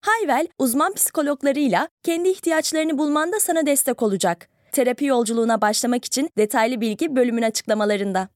Hayvel, uzman psikologlarıyla kendi ihtiyaçlarını bulmanda sana destek olacak. Terapi yolculuğuna başlamak için detaylı bilgi bölümün açıklamalarında.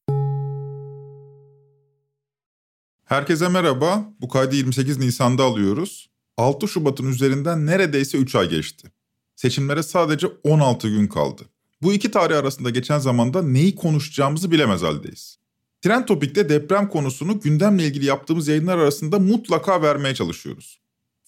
Herkese merhaba. Bu kaydı 28 Nisan'da alıyoruz. 6 Şubat'ın üzerinden neredeyse 3 ay geçti. Seçimlere sadece 16 gün kaldı. Bu iki tarih arasında geçen zamanda neyi konuşacağımızı bilemez haldeyiz. Trend Topik'te deprem konusunu gündemle ilgili yaptığımız yayınlar arasında mutlaka vermeye çalışıyoruz.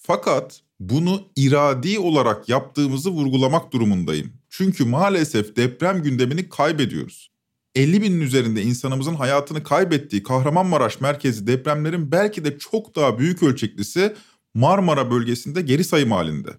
Fakat bunu iradi olarak yaptığımızı vurgulamak durumundayım. Çünkü maalesef deprem gündemini kaybediyoruz. 50 binin üzerinde insanımızın hayatını kaybettiği Kahramanmaraş merkezi depremlerin belki de çok daha büyük ölçeklisi Marmara bölgesinde geri sayım halinde.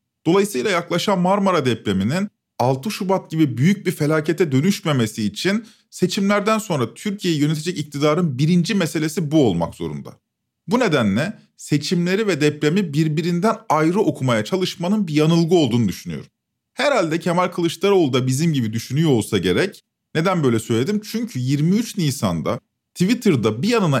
Dolayısıyla yaklaşan Marmara depreminin 6 Şubat gibi büyük bir felakete dönüşmemesi için seçimlerden sonra Türkiye'yi yönetecek iktidarın birinci meselesi bu olmak zorunda. Bu nedenle seçimleri ve depremi birbirinden ayrı okumaya çalışmanın bir yanılgı olduğunu düşünüyorum. Herhalde Kemal Kılıçdaroğlu da bizim gibi düşünüyor olsa gerek. Neden böyle söyledim? Çünkü 23 Nisan'da Twitter'da bir yanına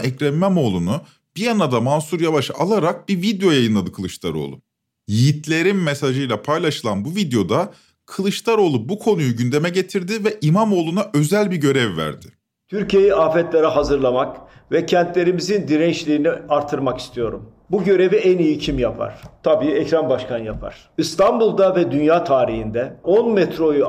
Ekrem İmamoğlu'nu bir yanına da Mansur Yavaş'ı alarak bir video yayınladı Kılıçdaroğlu. Yiğitlerin mesajıyla paylaşılan bu videoda Kılıçdaroğlu bu konuyu gündeme getirdi ve İmamoğlu'na özel bir görev verdi. Türkiye'yi afetlere hazırlamak ve kentlerimizin dirençliğini artırmak istiyorum. Bu görevi en iyi kim yapar? Tabii Ekrem Başkan yapar. İstanbul'da ve dünya tarihinde 10 metroyu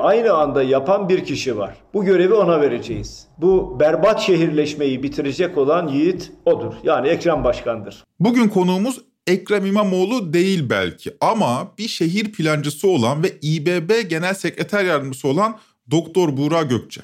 aynı anda yapan bir kişi var. Bu görevi ona vereceğiz. Bu berbat şehirleşmeyi bitirecek olan yiğit odur. Yani Ekrem Başkan'dır. Bugün konuğumuz Ekrem İmamoğlu değil belki ama bir şehir plancısı olan ve İBB Genel Sekreter Yardımcısı olan Doktor Buğra Gökçe.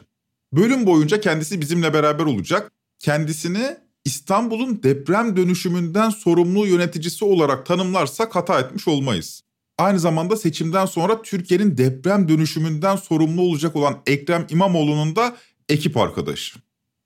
Bölüm boyunca kendisi bizimle beraber olacak. Kendisini İstanbul'un deprem dönüşümünden sorumlu yöneticisi olarak tanımlarsak hata etmiş olmayız. Aynı zamanda seçimden sonra Türkiye'nin deprem dönüşümünden sorumlu olacak olan Ekrem İmamoğlu'nun da ekip arkadaşı.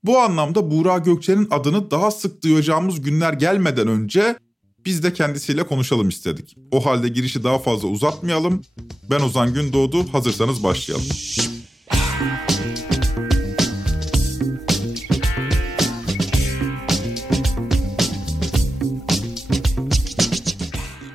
Bu anlamda Buğra Gökçe'nin adını daha sık duyacağımız günler gelmeden önce biz de kendisiyle konuşalım istedik. O halde girişi daha fazla uzatmayalım. Ben Ozan Gündoğdu, hazırsanız başlayalım.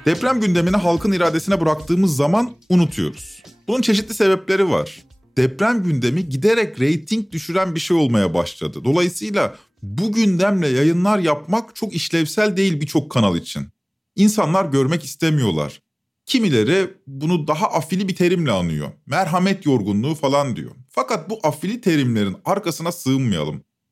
Deprem gündemini halkın iradesine bıraktığımız zaman unutuyoruz. Bunun çeşitli sebepleri var. Deprem gündemi giderek reyting düşüren bir şey olmaya başladı. Dolayısıyla bu gündemle yayınlar yapmak çok işlevsel değil birçok kanal için. İnsanlar görmek istemiyorlar. Kimileri bunu daha afili bir terimle anıyor. Merhamet yorgunluğu falan diyor. Fakat bu afili terimlerin arkasına sığınmayalım.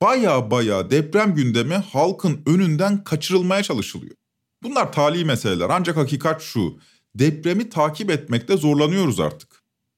Baya baya deprem gündemi halkın önünden kaçırılmaya çalışılıyor. Bunlar tali meseleler ancak hakikat şu. Depremi takip etmekte zorlanıyoruz artık.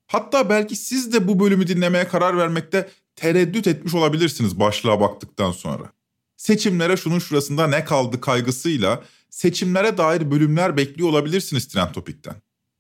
Hatta belki siz de bu bölümü dinlemeye karar vermekte tereddüt etmiş olabilirsiniz başlığa baktıktan sonra. Seçimlere şunun şurasında ne kaldı kaygısıyla seçimlere dair bölümler bekliyor olabilirsiniz Trend Topik'ten.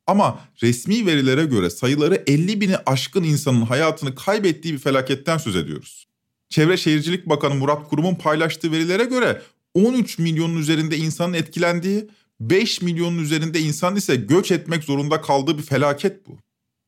Ama resmi verilere göre sayıları 50 bini aşkın insanın hayatını kaybettiği bir felaketten söz ediyoruz. Çevre Şehircilik Bakanı Murat Kurum'un paylaştığı verilere göre 13 milyonun üzerinde insanın etkilendiği, 5 milyonun üzerinde insan ise göç etmek zorunda kaldığı bir felaket bu.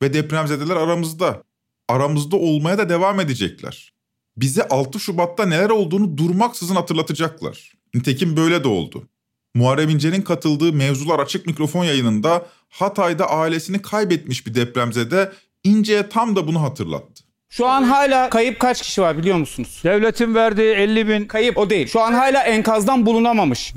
Ve depremzedeler aramızda. Aramızda olmaya da devam edecekler. Bize 6 Şubat'ta neler olduğunu durmaksızın hatırlatacaklar. Nitekim böyle de oldu. Muharrem İnce'nin katıldığı Mevzular Açık Mikrofon yayınında Hatay'da ailesini kaybetmiş bir depremzede İnce'ye tam da bunu hatırlattı. Şu an hala kayıp kaç kişi var biliyor musunuz? Devletin verdiği 50 bin Kayıp o değil. Şu an hala enkazdan bulunamamış.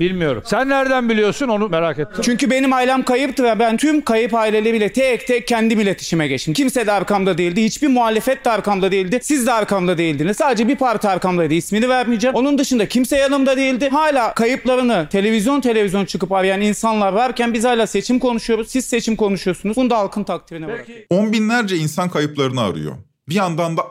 bilmiyorum. Sen nereden biliyorsun onu merak ettim. Çünkü benim ailem kayıptı ve ben tüm kayıp aileleriyle tek tek kendim iletişime geçtim. Kimse de arkamda değildi. Hiçbir muhalefet de arkamda değildi. Siz de arkamda değildiniz. Sadece bir parti arkamdaydı. İsmini vermeyeceğim. Onun dışında kimse yanımda değildi. Hala kayıplarını televizyon televizyon çıkıp arayan insanlar varken biz hala seçim konuşuyoruz. Siz seçim konuşuyorsunuz. Bunu da halkın takdirine bırakıyorum. On binlerce insan kayıplarını arıyor. Bir yandan da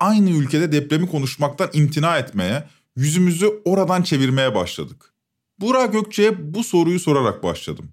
aynı ülkede depremi konuşmaktan imtina etmeye, yüzümüzü oradan çevirmeye başladık. Burak Gökçe'ye bu soruyu sorarak başladım.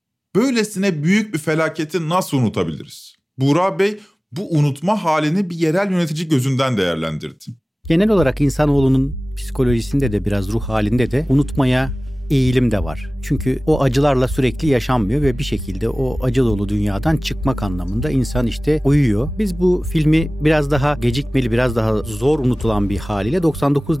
Böylesine büyük bir felaketi nasıl unutabiliriz? Burak Bey bu unutma halini bir yerel yönetici gözünden değerlendirdi. Genel olarak insanoğlunun psikolojisinde de biraz ruh halinde de unutmaya eğilim de var. Çünkü o acılarla sürekli yaşanmıyor ve bir şekilde o acı dolu dünyadan çıkmak anlamında insan işte uyuyor. Biz bu filmi biraz daha gecikmeli, biraz daha zor unutulan bir haliyle 99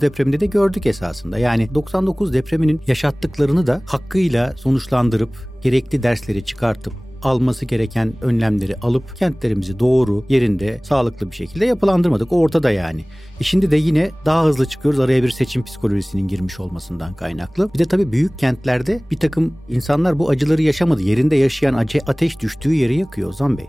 depreminde de gördük esasında. Yani 99 depreminin yaşattıklarını da hakkıyla sonuçlandırıp gerekli dersleri çıkartıp alması gereken önlemleri alıp kentlerimizi doğru yerinde sağlıklı bir şekilde yapılandırmadık. O ortada yani. E şimdi de yine daha hızlı çıkıyoruz araya bir seçim psikolojisinin girmiş olmasından kaynaklı. Bir de tabii büyük kentlerde bir takım insanlar bu acıları yaşamadı. Yerinde yaşayan acı ateş düştüğü yeri yakıyor Ozan Bey.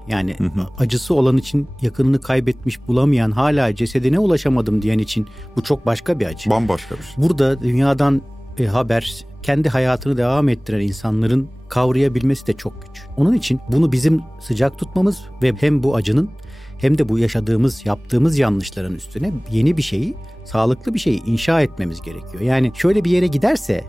Yani hı hı. acısı olan için yakınını kaybetmiş bulamayan hala cesedine ulaşamadım diyen için bu çok başka bir acı. Bambaşka bir şey. Burada dünyadan e, haber kendi hayatını devam ettiren insanların kavrayabilmesi de çok güç. Onun için bunu bizim sıcak tutmamız ve hem bu acının hem de bu yaşadığımız, yaptığımız yanlışların üstüne yeni bir şeyi, sağlıklı bir şeyi inşa etmemiz gerekiyor. Yani şöyle bir yere giderse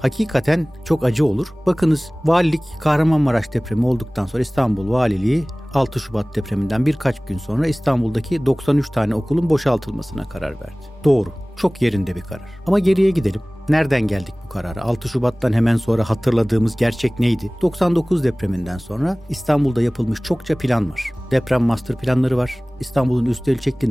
hakikaten çok acı olur. Bakınız valilik Kahramanmaraş depremi olduktan sonra İstanbul Valiliği 6 Şubat depreminden birkaç gün sonra İstanbul'daki 93 tane okulun boşaltılmasına karar verdi. Doğru. Çok yerinde bir karar. Ama geriye gidelim. Nereden geldik bu karara? 6 Şubat'tan hemen sonra hatırladığımız gerçek neydi? 99 depreminden sonra İstanbul'da yapılmış çokça plan var. Deprem master planları var. İstanbul'un üst ölçekli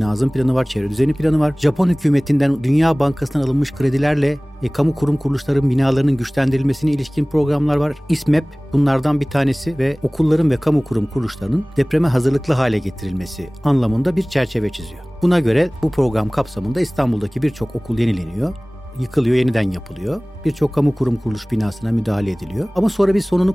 Nazım planı var, çevre düzeni planı var. Japon hükümetinden Dünya Bankası'ndan alınmış kredilerle e, kamu kurum kuruluşların binalarının güçlendirilmesine ilişkin programlar var. İSMEP bunlardan bir tanesi ve okulların ve kamu kurum kuruluşlarının depreme hazırlıklı hale getirilmesi anlamında bir çerçeve çiziyor. Buna göre bu program kapsamında İstanbul'daki birçok okul yenileniyor yıkılıyor, yeniden yapılıyor. Birçok kamu kurum kuruluş binasına müdahale ediliyor. Ama sonra biz sonunu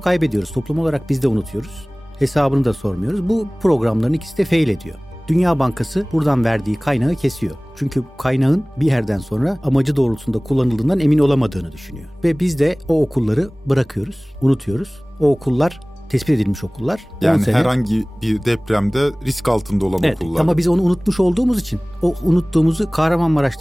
kaybediyoruz. Toplum olarak biz de unutuyoruz. Hesabını da sormuyoruz. Bu programların ikisi de fail ediyor. Dünya Bankası buradan verdiği kaynağı kesiyor. Çünkü kaynağın bir yerden sonra amacı doğrultusunda kullanıldığından emin olamadığını düşünüyor. Ve biz de o okulları bırakıyoruz, unutuyoruz. O okullar tespit edilmiş okullar. Yani sene, herhangi bir depremde risk altında olan evet, okullar. Ama biz onu unutmuş olduğumuz için o unuttuğumuzu Kahramanmaraş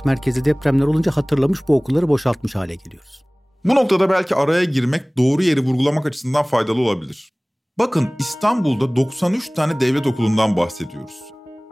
merkezi depremler olunca hatırlamış bu okulları boşaltmış hale geliyoruz. Bu noktada belki araya girmek doğru yeri vurgulamak açısından faydalı olabilir. Bakın İstanbul'da 93 tane devlet okulundan bahsediyoruz.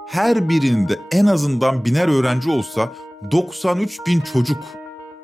Her birinde en azından biner öğrenci olsa 93 bin çocuk.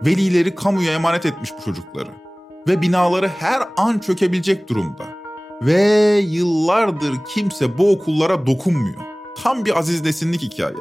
Velileri kamuya emanet etmiş bu çocukları. Ve binaları her an çökebilecek durumda. Ve yıllardır kimse bu okullara dokunmuyor. Tam bir Aziz Nesinlik hikaye.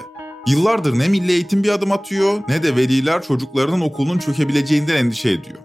Yıllardır ne milli eğitim bir adım atıyor ne de veliler çocuklarının okulunun çökebileceğinden endişe ediyor.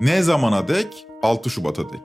Ne zamana dek? 6 Şubat'a dek.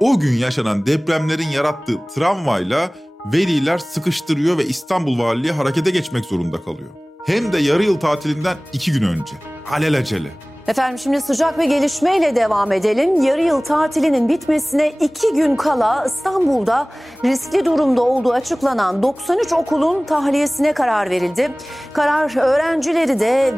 O gün yaşanan depremlerin yarattığı travmayla veliler sıkıştırıyor ve İstanbul Valiliği harekete geçmek zorunda kalıyor. Hem de yarı yıl tatilinden iki gün önce. Alelacele. Efendim şimdi sıcak bir gelişmeyle devam edelim. Yarı yıl tatilinin bitmesine iki gün kala İstanbul'da riskli durumda olduğu açıklanan 93 okulun tahliyesine karar verildi. Karar öğrencileri de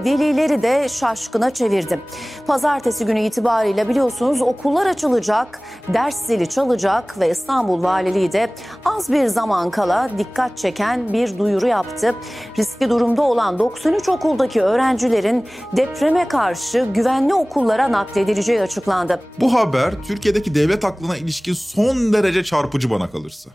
velileri de şaşkına çevirdi. Pazartesi günü itibariyle biliyorsunuz okullar açılacak, ders zili çalacak ve İstanbul Valiliği de az bir zaman kala dikkat çeken bir duyuru yaptı. Riskli durumda olan 93 okuldaki öğrencilerin depreme karşı güvenli okullara nakledileceği açıklandı. Bu haber Türkiye'deki devlet aklına ilişkin son derece çarpıcı bana kalırsa.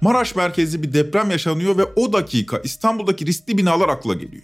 Maraş merkezli bir deprem yaşanıyor ve o dakika İstanbul'daki riskli binalar akla geliyor.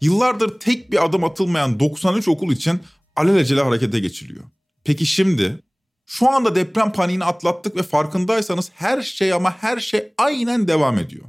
Yıllardır tek bir adım atılmayan 93 okul için alelacele harekete geçiliyor. Peki şimdi şu anda deprem paniğini atlattık ve farkındaysanız her şey ama her şey aynen devam ediyor.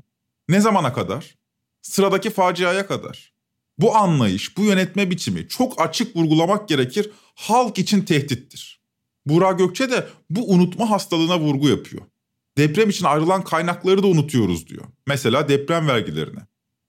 Ne zamana kadar? Sıradaki faciaya kadar. Bu anlayış, bu yönetme biçimi çok açık vurgulamak gerekir, halk için tehdittir. Burak Gökçe de bu unutma hastalığına vurgu yapıyor. Deprem için ayrılan kaynakları da unutuyoruz diyor. Mesela deprem vergilerini.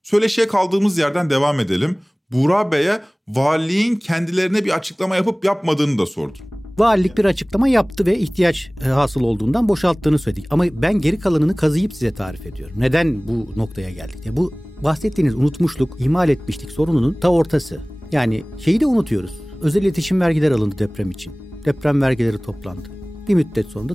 Söyleşiye kaldığımız yerden devam edelim. Burak Bey'e valiliğin kendilerine bir açıklama yapıp yapmadığını da sordum. Valilik bir açıklama yaptı ve ihtiyaç e, hasıl olduğundan boşalttığını söyledik. Ama ben geri kalanını kazıyıp size tarif ediyorum. Neden bu noktaya geldik? Ya bu bahsettiğiniz unutmuşluk, ihmal etmişlik sorununun ta ortası. Yani şeyi de unutuyoruz. Özel iletişim vergiler alındı deprem için. Deprem vergileri toplandı. Bir müddet sonra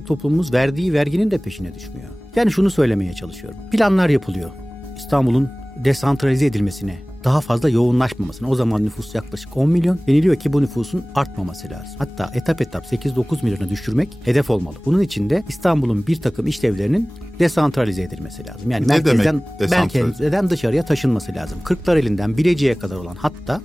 toplumumuz verdiği verginin de peşine düşmüyor. Yani şunu söylemeye çalışıyorum. Planlar yapılıyor. İstanbul'un desantralize edilmesine daha fazla yoğunlaşmamasını. O zaman nüfus yaklaşık 10 milyon. Deniliyor ki bu nüfusun artmaması lazım. Hatta etap etap 8-9 milyona düşürmek hedef olmalı. Bunun için de İstanbul'un bir takım işlevlerinin desantralize edilmesi lazım. Yani Ne merkezden, merkezden dışarıya taşınması lazım. Kırklareli'nden Bilecik'e kadar olan hatta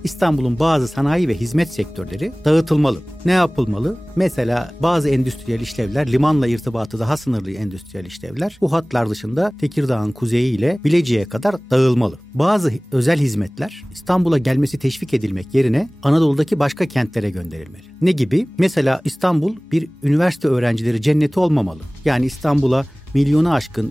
İstanbul'un bazı sanayi ve hizmet sektörleri dağıtılmalı. Ne yapılmalı? Mesela bazı endüstriyel işlevler, limanla irtibatı daha sınırlı endüstriyel işlevler bu hatlar dışında Tekirdağ'ın kuzeyi ile Bilecik'e kadar dağılmalı. Bazı özel hizmetler İstanbul'a gelmesi teşvik edilmek yerine Anadolu'daki başka kentlere gönderilmeli. Ne gibi? Mesela İstanbul bir üniversite öğrencileri cenneti olmamalı. Yani İstanbul'a milyonu aşkın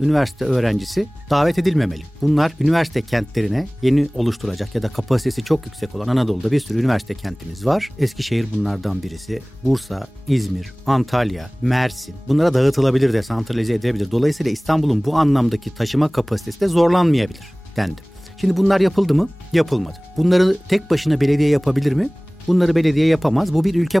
üniversite öğrencisi davet edilmemeli. Bunlar üniversite kentlerine yeni oluşturacak ya da kapasitesi çok yüksek olan Anadolu'da bir sürü üniversite kentimiz var. Eskişehir bunlardan birisi. Bursa, İzmir, Antalya, Mersin bunlara dağıtılabilir, desantralize edilebilir. Dolayısıyla İstanbul'un bu anlamdaki taşıma kapasitesi de zorlanmayabilir dendi. Şimdi bunlar yapıldı mı? Yapılmadı. Bunları tek başına belediye yapabilir mi? Bunları belediye yapamaz. Bu bir ülke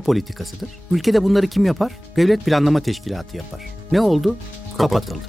politikasıdır. Ülkede bunları kim yapar? Devlet Planlama Teşkilatı yapar. Ne oldu? Kapatıldı.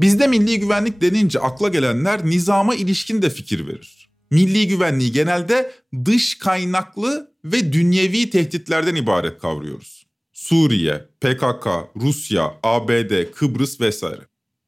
Bizde milli güvenlik denince akla gelenler nizama ilişkin de fikir verir. Milli güvenliği genelde dış kaynaklı ve dünyevi tehditlerden ibaret kavruyoruz. Suriye, PKK, Rusya, ABD, Kıbrıs vesaire.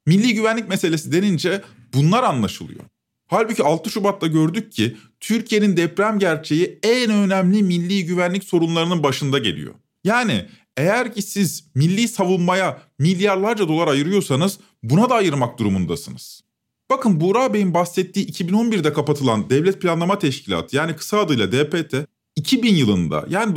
Milli güvenlik meselesi denince bunlar anlaşılıyor. Halbuki 6 Şubat'ta gördük ki Türkiye'nin deprem gerçeği en önemli milli güvenlik sorunlarının başında geliyor. Yani eğer ki siz milli savunmaya milyarlarca dolar ayırıyorsanız buna da ayırmak durumundasınız. Bakın Buğra Bey'in bahsettiği 2011'de kapatılan Devlet Planlama Teşkilatı yani kısa adıyla DPT 2000 yılında yani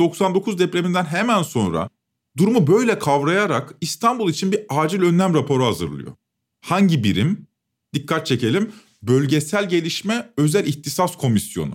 99 depreminden hemen sonra durumu böyle kavrayarak İstanbul için bir acil önlem raporu hazırlıyor. Hangi birim? Dikkat çekelim. Bölgesel Gelişme Özel İhtisas Komisyonu.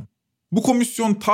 Bu komisyon ta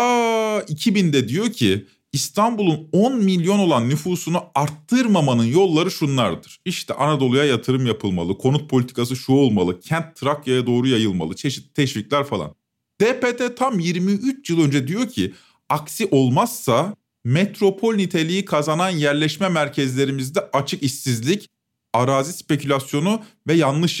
2000'de diyor ki İstanbul'un 10 milyon olan nüfusunu arttırmamanın yolları şunlardır. İşte Anadolu'ya yatırım yapılmalı, konut politikası şu olmalı, kent Trakya'ya doğru yayılmalı, çeşitli teşvikler falan. DPT tam 23 yıl önce diyor ki aksi olmazsa metropol niteliği kazanan yerleşme merkezlerimizde açık işsizlik, arazi spekülasyonu ve yanlış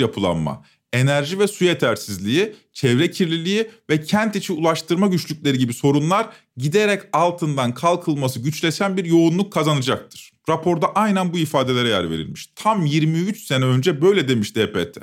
yapılanma, enerji ve su yetersizliği, çevre kirliliği ve kent içi ulaştırma güçlükleri gibi sorunlar giderek altından kalkılması güçleşen bir yoğunluk kazanacaktır. Raporda aynen bu ifadelere yer verilmiş. Tam 23 sene önce böyle demiş DPT.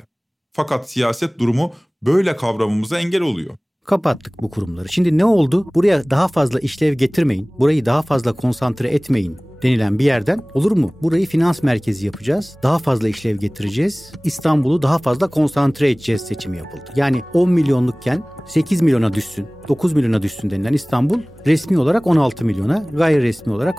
Fakat siyaset durumu böyle kavramımıza engel oluyor. Kapattık bu kurumları. Şimdi ne oldu? Buraya daha fazla işlev getirmeyin, burayı daha fazla konsantre etmeyin denilen bir yerden olur mu? Burayı finans merkezi yapacağız. Daha fazla işlev getireceğiz. İstanbul'u daha fazla konsantre edeceğiz seçimi yapıldı. Yani 10 milyonlukken 8 milyona düşsün, 9 milyona düşsün denilen İstanbul resmi olarak 16 milyona, gayri resmi olarak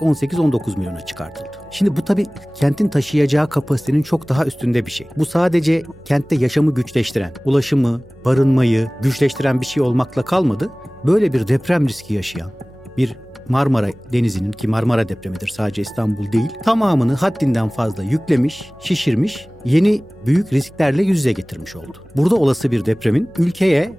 18-19 milyona çıkartıldı. Şimdi bu tabii kentin taşıyacağı kapasitenin çok daha üstünde bir şey. Bu sadece kentte yaşamı güçleştiren, ulaşımı, barınmayı güçleştiren bir şey olmakla kalmadı. Böyle bir deprem riski yaşayan bir Marmara Denizi'nin ki Marmara depremidir sadece İstanbul değil tamamını haddinden fazla yüklemiş, şişirmiş, yeni büyük risklerle yüz yüze getirmiş oldu. Burada olası bir depremin ülkeye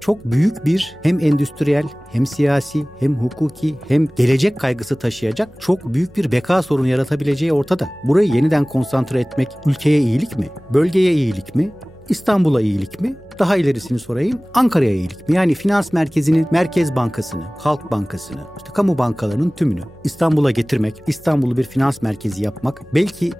çok büyük bir hem endüstriyel hem siyasi hem hukuki hem gelecek kaygısı taşıyacak çok büyük bir beka sorunu yaratabileceği ortada. Burayı yeniden konsantre etmek ülkeye iyilik mi? Bölgeye iyilik mi? İstanbul'a iyilik mi? Daha ilerisini sorayım. Ankara'ya iyilik mi? Yani finans merkezinin Merkez Bankası'nı, Halk Bankası'nı, işte kamu bankalarının tümünü İstanbul'a getirmek, İstanbul'u bir finans merkezi yapmak belki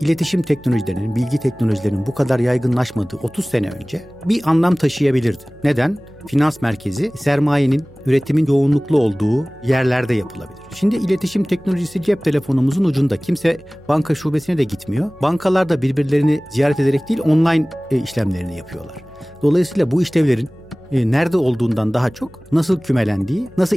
iletişim teknolojilerinin, bilgi teknolojilerinin bu kadar yaygınlaşmadığı 30 sene önce bir anlam taşıyabilirdi. Neden? Finans merkezi sermayenin, üretimin yoğunluklu olduğu yerlerde yapılabilir. Şimdi iletişim teknolojisi cep telefonumuzun ucunda. Kimse banka şubesine de gitmiyor. Bankalar da birbirlerini ziyaret ederek değil online e, işlemlerini yapıyorlar. Dolayısıyla bu işlevlerin e, nerede olduğundan daha çok nasıl kümelendiği, nasıl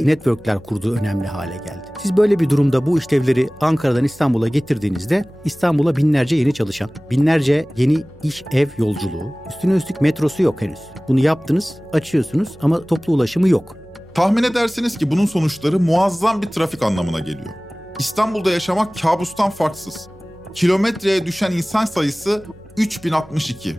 networkler kurduğu önemli hale geldi. Siz böyle bir durumda bu işlevleri Ankara'dan İstanbul'a getirdiğinizde İstanbul'a binlerce yeni çalışan, binlerce yeni iş ev yolculuğu, üstüne üstlük metrosu yok henüz. Bunu yaptınız, açıyorsunuz ama toplu ulaşımı yok. Tahmin edersiniz ki bunun sonuçları muazzam bir trafik anlamına geliyor. İstanbul'da yaşamak kabustan farksız. Kilometreye düşen insan sayısı 3062.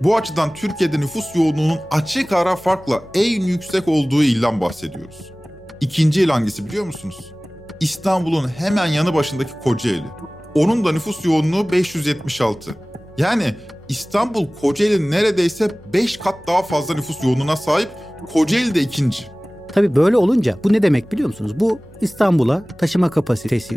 Bu açıdan Türkiye'de nüfus yoğunluğunun açık ara farkla en yüksek olduğu ilden bahsediyoruz. İkinci il hangisi biliyor musunuz? İstanbul'un hemen yanı başındaki Kocaeli. Onun da nüfus yoğunluğu 576. Yani İstanbul Kocaeli'nin neredeyse 5 kat daha fazla nüfus yoğunluğuna sahip. Kocaeli de ikinci. Tabii böyle olunca bu ne demek biliyor musunuz? Bu İstanbul'a taşıma kapasitesi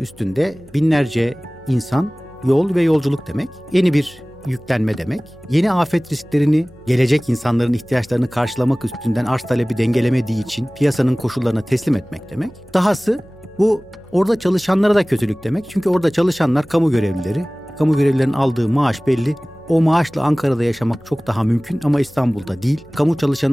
üstünde binlerce insan, yol ve yolculuk demek. Yeni bir yüklenme demek. Yeni afet risklerini gelecek insanların ihtiyaçlarını karşılamak üstünden arz talebi dengelemediği için piyasanın koşullarına teslim etmek demek. Dahası bu orada çalışanlara da kötülük demek. Çünkü orada çalışanlar kamu görevlileri. Kamu görevlilerinin aldığı maaş belli. O maaşla Ankara'da yaşamak çok daha mümkün ama İstanbul'da değil. Kamu çalışan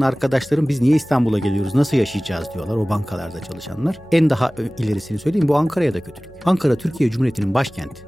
arkadaşlarım biz niye İstanbul'a geliyoruz, nasıl yaşayacağız diyorlar o bankalarda çalışanlar. En daha ilerisini söyleyeyim bu Ankara'ya da kötülük. Ankara Türkiye Cumhuriyeti'nin başkenti.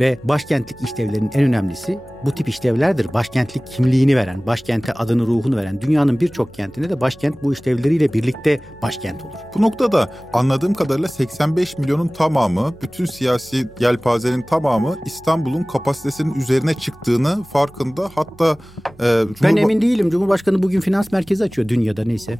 Ve başkentlik işlevlerinin en önemlisi bu tip işlevlerdir. Başkentlik kimliğini veren, başkente adını ruhunu veren dünyanın birçok kentinde de başkent bu işlevleriyle birlikte başkent olur. Bu noktada anladığım kadarıyla 85 milyonun tamamı, bütün siyasi yelpazenin tamamı İstanbul'un kapasitesinin üzerine çıktığını farkında. Hatta e, Cumhurba- Ben emin değilim. Cumhurbaşkanı bugün finans merkezi açıyor dünyada neyse.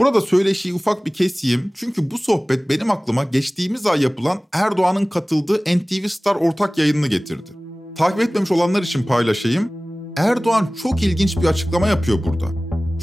Burada söyleşiyi ufak bir keseyim. Çünkü bu sohbet benim aklıma geçtiğimiz ay yapılan Erdoğan'ın katıldığı NTV Star ortak yayınını getirdi. Takip etmemiş olanlar için paylaşayım. Erdoğan çok ilginç bir açıklama yapıyor burada.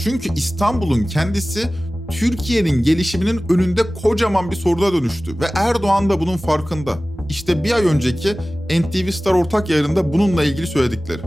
Çünkü İstanbul'un kendisi Türkiye'nin gelişiminin önünde kocaman bir soruda dönüştü ve Erdoğan da bunun farkında. İşte bir ay önceki NTV Star ortak yayınında bununla ilgili söyledikleri.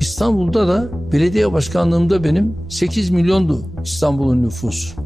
İstanbul'da da belediye başkanlığımda benim 8 milyondu İstanbul'un nüfusu.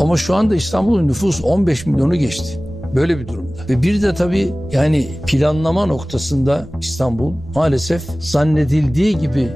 Ama şu anda İstanbul'un nüfusu 15 milyonu geçti. Böyle bir durumda. Ve bir de tabii yani planlama noktasında İstanbul maalesef zannedildiği gibi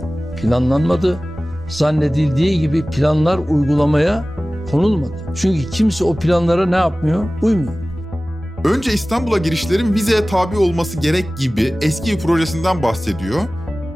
planlanmadı. Zannedildiği gibi planlar uygulamaya konulmadı. Çünkü kimse o planlara ne yapmıyor? Uymuyor. Önce İstanbul'a girişlerin vizeye tabi olması gerek gibi eski projesinden bahsediyor.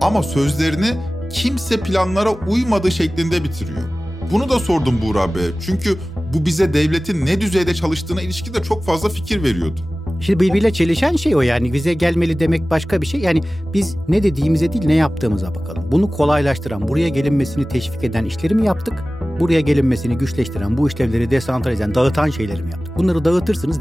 Ama sözlerini kimse planlara uymadığı şeklinde bitiriyor. Bunu da sordum Buğra Bey. Çünkü bu bize devletin ne düzeyde çalıştığına ilişkin de çok fazla fikir veriyordu. Şimdi birbiriyle çelişen şey o yani vize gelmeli demek başka bir şey. Yani biz ne dediğimize değil ne yaptığımıza bakalım. Bunu kolaylaştıran, buraya gelinmesini teşvik eden işleri mi yaptık? Buraya gelinmesini güçleştiren, bu işlevleri desantralize eden, dağıtan şeyleri mi yaptık? Bunları dağıtırsınız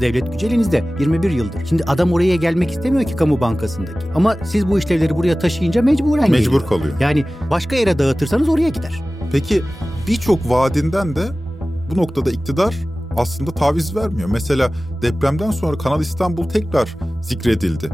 devlet gücü elinizde 21 yıldır. Şimdi adam oraya gelmek istemiyor ki kamu bankasındaki. Ama siz bu işlevleri buraya taşıyınca mecburen Mecbur geliyor. kalıyor. Yani başka yere dağıtırsanız oraya gider. Peki birçok vaadinden de bu noktada iktidar aslında taviz vermiyor. Mesela depremden sonra Kanal İstanbul tekrar zikredildi.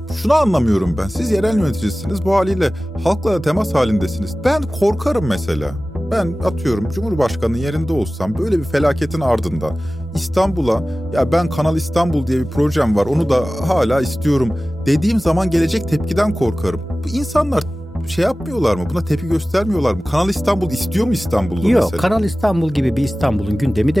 Şunu anlamıyorum ben. Siz yerel yöneticisiniz. Bu haliyle halkla da temas halindesiniz. Ben korkarım mesela. Ben atıyorum Cumhurbaşkanı'nın yerinde olsam böyle bir felaketin ardından İstanbul'a ya ben Kanal İstanbul diye bir projem var onu da hala istiyorum dediğim zaman gelecek tepkiden korkarım. Bu insanlar şey yapmıyorlar mı? Buna tepki göstermiyorlar mı? Kanal İstanbul istiyor mu İstanbul'da yok, mesela? Kanal İstanbul gibi bir İstanbul'un gündemi de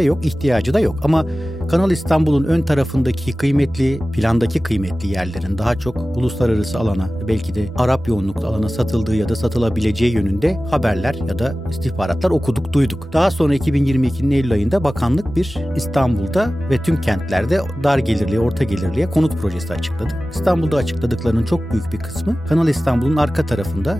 yok, ihtiyacı da yok. Ama Kanal İstanbul'un ön tarafındaki kıymetli, plandaki kıymetli yerlerin daha çok uluslararası alana, belki de Arap yoğunluklu alana satıldığı ya da satılabileceği yönünde haberler ya da istihbaratlar okuduk, duyduk. Daha sonra 2022'nin Eylül ayında bakanlık bir İstanbul'da ve tüm kentlerde dar gelirli, orta gelirliye konut projesi açıkladı. İstanbul'da açıkladıklarının çok büyük bir kısmı Kanal İstanbul'un arka tarafında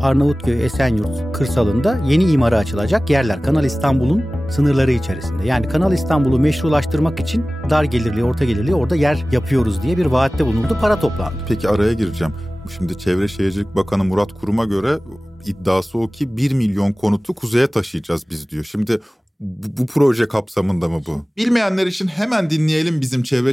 Arnavutköy, Esenyurt kırsalında yeni imara açılacak yerler. Kanal İstanbul'un sınırları içerisinde. Yani Kanal İstanbul'u meşrulaştırmak için dar gelirli, orta gelirli orada yer yapıyoruz diye bir vaatte bulunuldu. Para toplandı. Peki araya gireceğim. Şimdi Çevre Şehircilik Bakanı Murat Kurum'a göre iddiası o ki 1 milyon konutu kuzeye taşıyacağız biz diyor. Şimdi bu, bu proje kapsamında mı bu? Bilmeyenler için hemen dinleyelim bizim Çevre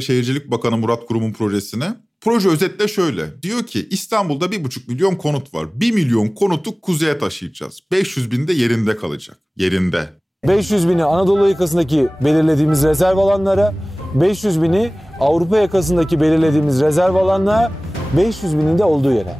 Şehircilik Bakanı Murat Kurum'un projesini. Proje özetle şöyle. Diyor ki İstanbul'da 1,5 milyon konut var. 1 milyon konutu kuzeye taşıyacağız. 500 bin de yerinde kalacak. Yerinde. 500 bini Anadolu yakasındaki belirlediğimiz rezerv alanlara, 500 bini Avrupa yakasındaki belirlediğimiz rezerv alanlara, 500 binin de olduğu yere.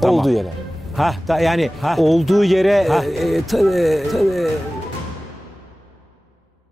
Tamam. Olduğu yere. Ha da yani ha. olduğu yere ha. E, e, ta, e, ta, e,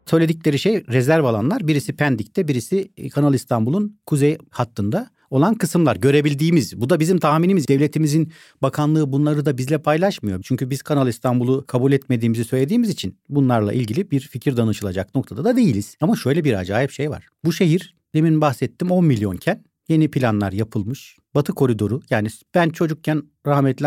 Söyledikleri şey rezerv alanlar. Birisi Pendik'te, birisi Kanal İstanbul'un kuzey hattında olan kısımlar görebildiğimiz. Bu da bizim tahminimiz. Devletimizin bakanlığı bunları da bizle paylaşmıyor. Çünkü biz Kanal İstanbul'u kabul etmediğimizi söylediğimiz için bunlarla ilgili bir fikir danışılacak noktada da değiliz. Ama şöyle bir acayip şey var. Bu şehir demin bahsettim 10 milyonken yeni planlar yapılmış. Batı koridoru yani ben çocukken rahmetli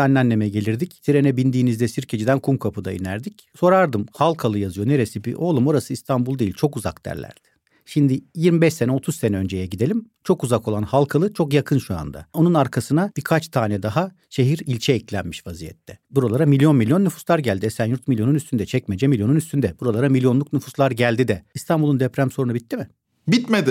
anneanneme gelirdik. Trene bindiğinizde Sirkeci'den Kumkapı'da inerdik. Sorardım Halkalı yazıyor neresi bir oğlum orası İstanbul değil çok uzak derlerdi. Şimdi 25 sene 30 sene önceye gidelim. Çok uzak olan Halkalı çok yakın şu anda. Onun arkasına birkaç tane daha şehir ilçe eklenmiş vaziyette. Buralara milyon milyon nüfuslar geldi. Esenyurt milyonun üstünde, Çekmece milyonun üstünde. Buralara milyonluk nüfuslar geldi de. İstanbul'un deprem sorunu bitti mi? Bitmedi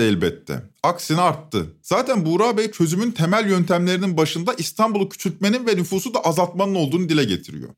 elbette. Aksine arttı. Zaten Buğra Bey çözümün temel yöntemlerinin başında İstanbul'u küçültmenin ve nüfusu da azaltmanın olduğunu dile getiriyor.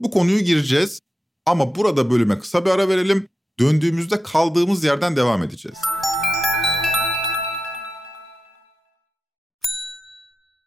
Bu konuyu gireceğiz ama burada bölüme kısa bir ara verelim. Döndüğümüzde kaldığımız yerden devam edeceğiz.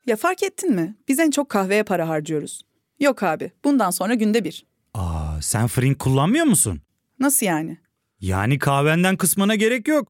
Ya fark ettin mi? Biz en çok kahveye para harcıyoruz. Yok abi, bundan sonra günde bir. Aa, sen Frink kullanmıyor musun? Nasıl yani? Yani kahvenden kısmına gerek yok.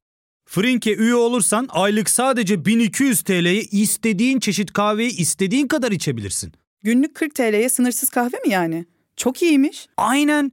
Frink'e üye olursan aylık sadece 1200 TL'ye istediğin çeşit kahveyi istediğin kadar içebilirsin. Günlük 40 TL'ye sınırsız kahve mi yani? Çok iyiymiş. Aynen.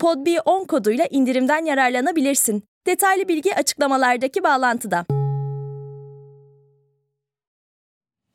PodB10 koduyla indirimden yararlanabilirsin. Detaylı bilgi açıklamalardaki bağlantıda.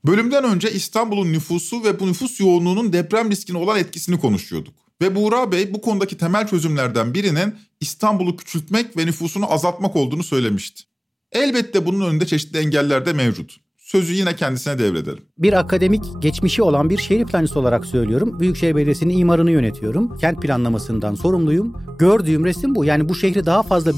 Bölümden önce İstanbul'un nüfusu ve bu nüfus yoğunluğunun deprem riskine olan etkisini konuşuyorduk. Ve Buğra Bey bu konudaki temel çözümlerden birinin İstanbul'u küçültmek ve nüfusunu azaltmak olduğunu söylemişti. Elbette bunun önünde çeşitli engeller de mevcut. Sözü yine kendisine devredelim. Bir akademik geçmişi olan bir şehir plancısı olarak söylüyorum. Büyükşehir Belediyesi'nin imarını yönetiyorum. Kent planlamasından sorumluyum. Gördüğüm resim bu. Yani bu şehri daha fazla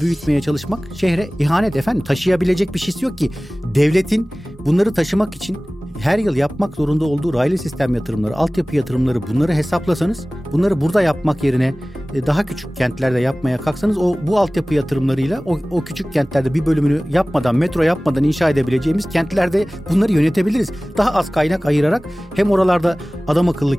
büyütmeye çalışmak şehre ihanet efendim. Taşıyabilecek bir şeysi yok ki. Devletin bunları taşımak için her yıl yapmak zorunda olduğu raylı sistem yatırımları, altyapı yatırımları bunları hesaplasanız bunları burada yapmak yerine e, daha küçük kentlerde yapmaya kalksanız o bu altyapı yatırımlarıyla o, o küçük kentlerde bir bölümünü yapmadan metro yapmadan inşa edebileceğimiz kentlerde bunları yönetebiliriz. Daha az kaynak ayırarak hem oralarda adam akıllı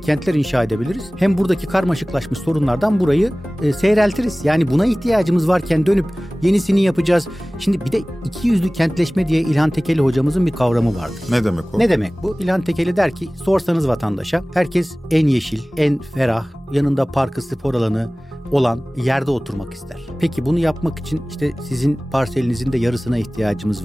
kentler inşa edebiliriz hem buradaki karmaşıklaşmış sorunlardan burayı e, seyreltiriz. Yani buna ihtiyacımız varken dönüp yenisini yapacağız. Şimdi bir de iki yüzlü kentleşme diye İlhan Tekeli hocamızın bir kavramı vardı. Ne demek o? Ne demek bu? İlhan Tekeli der ki sorsanız vatandaşa herkes en yeşil, en ferah, yanında parkı spor alanı olan yerde oturmak ister. Peki bunu yapmak için işte sizin parselinizin de yarısına ihtiyacımız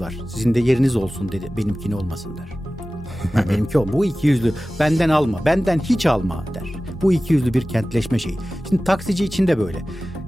var. Sizin de yeriniz olsun dedi. Benimkini olmasın der. Benimki o. Bu iki yüzlü. Benden alma. Benden hiç alma der. Bu iki yüzlü bir kentleşme şeyi. Şimdi taksici için de böyle.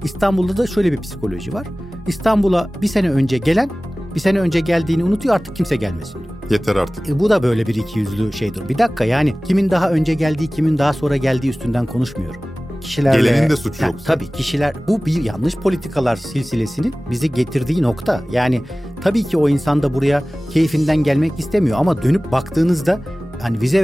İstanbul'da da şöyle bir psikoloji var. İstanbul'a bir sene önce gelen bir sene önce geldiğini unutuyor artık kimse gelmesin diyor. Yeter artık. E, bu da böyle bir iki yüzlü şeydir. Bir dakika yani kimin daha önce geldiği kimin daha sonra geldiği üstünden konuşmuyorum. Kişilerle, Gelenin de suçu yok. Tabii kişiler bu bir yanlış politikalar silsilesinin bizi getirdiği nokta. Yani tabii ki o insan da buraya keyfinden gelmek istemiyor ama dönüp baktığınızda hani vize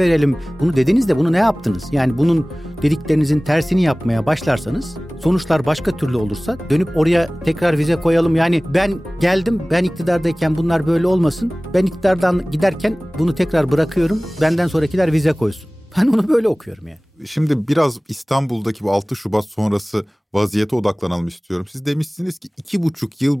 verelim bunu dediniz de bunu ne yaptınız? Yani bunun dediklerinizin tersini yapmaya başlarsanız sonuçlar başka türlü olursa dönüp oraya tekrar vize koyalım. Yani ben geldim ben iktidardayken bunlar böyle olmasın. Ben iktidardan giderken bunu tekrar bırakıyorum. Benden sonrakiler vize koysun. Ben onu böyle okuyorum yani. Şimdi biraz İstanbul'daki bu 6 Şubat sonrası vaziyete odaklanalım istiyorum. Siz demişsiniz ki iki buçuk yıl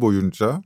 boyunca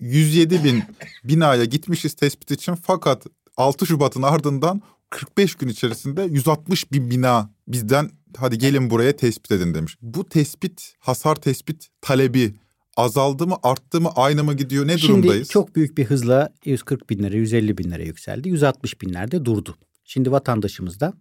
107 bin binaya gitmişiz tespit için fakat 6 Şubat'ın ardından 45 gün içerisinde 160 bin bina bizden hadi gelin buraya tespit edin demiş. Bu tespit, hasar tespit talebi azaldı mı, arttı mı, aynı mı gidiyor, ne Şimdi durumdayız? çok büyük bir hızla 140 binlere, 150 binlere yükseldi. 160 binlerde durdu. Şimdi vatandaşımız da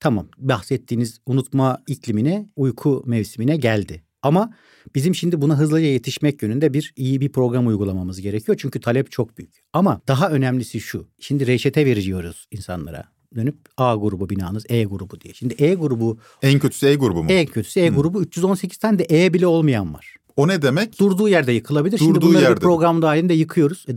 tamam bahsettiğiniz unutma iklimine, uyku mevsimine geldi. Ama bizim şimdi buna hızlıca yetişmek yönünde bir iyi bir program uygulamamız gerekiyor. Çünkü talep çok büyük. Ama daha önemlisi şu. Şimdi reçete veriyoruz insanlara. Dönüp A grubu binanız E grubu diye. Şimdi E grubu En kötüsü E grubu mu? En kötüsü E grubu 318 tane de E bile olmayan var. O ne demek? Durduğu yerde yıkılabilir. Şimdi Durduğu bunları yerde. bir program dahilinde yıkıyoruz. E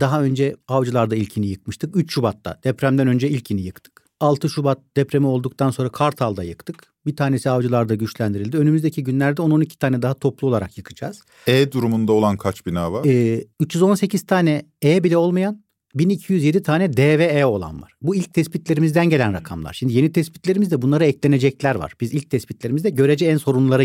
daha önce Avcılar'da ilkini yıkmıştık. 3 Şubat'ta depremden önce ilkini yıktık. 6 Şubat depremi olduktan sonra Kartal'da yıktık. Bir tanesi Avcılar'da güçlendirildi. Önümüzdeki günlerde 10-12 tane daha toplu olarak yıkacağız. E durumunda olan kaç bina var? Ee, 318 tane E bile olmayan 1207 tane D ve E olan var. Bu ilk tespitlerimizden gelen rakamlar. Şimdi yeni tespitlerimizde bunlara eklenecekler var. Biz ilk tespitlerimizde görece en sorunlara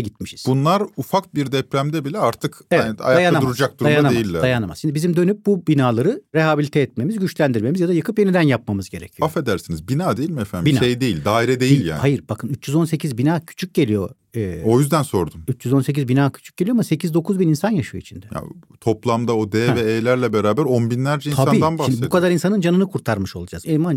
gitmişiz. Bunlar ufak bir depremde bile artık Evet, yani ayakta dayanamaz, duracak durumda dayanamaz, değiller. Dayanamaz. Şimdi bizim dönüp bu binaları rehabilite etmemiz, güçlendirmemiz ya da yıkıp yeniden yapmamız gerekiyor. Affedersiniz bina değil mi efendim? Bina. Şey değil daire değil yani. Hayır bakın 318 bina küçük geliyor. Ee, O yüzden sordum. 318 bina küçük geliyor ama 8-9 bin insan yaşıyor içinde. Ya, toplamda o D Ha. ve E'lerle beraber on binlerce Tabii insandan bahsediyoruz. bu kadar insanın canını kurtarmış olacağız. Aman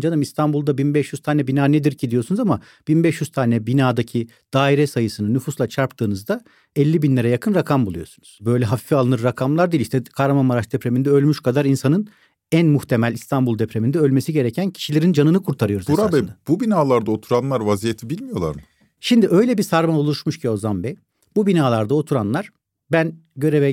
canım İstanbul'da 1500 tane bina nedir ki diyorsunuz ama 1500 tane binadaki daire sayısını nüfusla çarptığınızda 50 bin lira yakın rakam buluyorsunuz. Böyle hafife alınır rakamlar değil. İşte Kahramanmaraş depreminde ölmüş kadar insanın en muhtemel İstanbul depreminde ölmesi gereken kişilerin canını kurtarıyoruz Burak Bey esasında. bu binalarda oturanlar vaziyeti bilmiyorlar mı? Şimdi öyle bir sarma oluşmuş ki Ozan Bey. Bu binalarda oturanlar ben göreve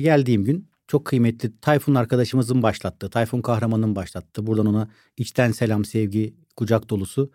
geldiğim gün çok kıymetli Tayfun arkadaşımızın başlattığı, Tayfun Kahraman'ın başlattığı. Buradan ona içten selam, sevgi, kucak dolusu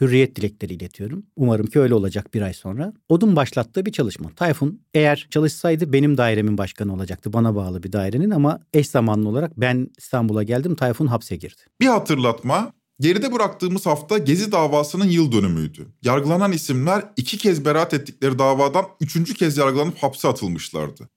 hürriyet dilekleri iletiyorum. Umarım ki öyle olacak bir ay sonra. Odun başlattığı bir çalışma. Tayfun eğer çalışsaydı benim dairemin başkanı olacaktı. Bana bağlı bir dairenin ama eş zamanlı olarak ben İstanbul'a geldim. Tayfun hapse girdi. Bir hatırlatma. Geride bıraktığımız hafta Gezi davasının yıl dönümüydü. Yargılanan isimler iki kez beraat ettikleri davadan üçüncü kez yargılanıp hapse atılmışlardı.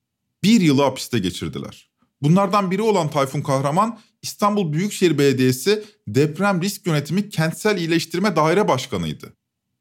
Bir yılı hapiste geçirdiler. Bunlardan biri olan Tayfun Kahraman, İstanbul Büyükşehir Belediyesi Deprem Risk Yönetimi Kentsel İyileştirme Daire Başkanıydı.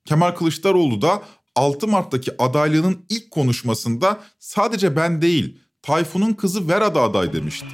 Kemal Kılıçdaroğlu da 6 Mart'taki adaylığının ilk konuşmasında sadece ben değil, Tayfun'un kızı Vera da aday demişti.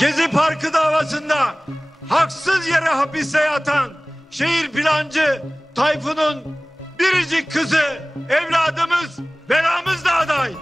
Gezi Parkı davasında haksız yere hapiste yatan şehir plancı Tayfun'un biricik kızı evladımız Vera'mız da aday.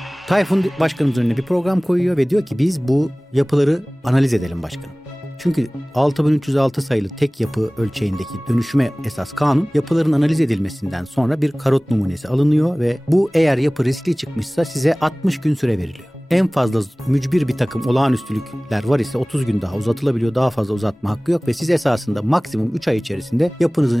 Tayfun başkanımızın önüne bir program koyuyor ve diyor ki biz bu yapıları analiz edelim başkanım. Çünkü 6306 sayılı tek yapı ölçeğindeki dönüşüme esas kanun yapıların analiz edilmesinden sonra bir karot numunesi alınıyor ve bu eğer yapı riskli çıkmışsa size 60 gün süre veriliyor. En fazla mücbir bir takım olağanüstülükler var ise 30 gün daha uzatılabiliyor. Daha fazla uzatma hakkı yok ve siz esasında maksimum 3 ay içerisinde yapınızın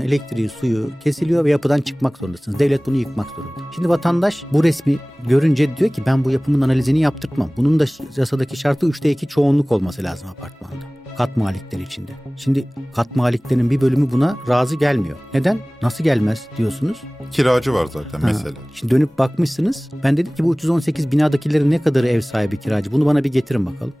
elektriği, suyu kesiliyor ve yapıdan çıkmak zorundasınız. Devlet bunu yıkmak zorunda. Şimdi vatandaş bu resmi görünce diyor ki ben bu yapımın analizini yaptırtmam. Bunun da yasadaki şartı 3'te 2 çoğunluk olması lazım apartmanda kat malikleri içinde. Şimdi kat maliklerin bir bölümü buna razı gelmiyor. Neden? Nasıl gelmez diyorsunuz? Kiracı var zaten Ha. mesela. Şimdi dönüp bakmışsınız. Ben dedim ki bu 318 binadakilerin ne kadarı ev sahibi kiracı? Bunu bana bir getirin bakalım.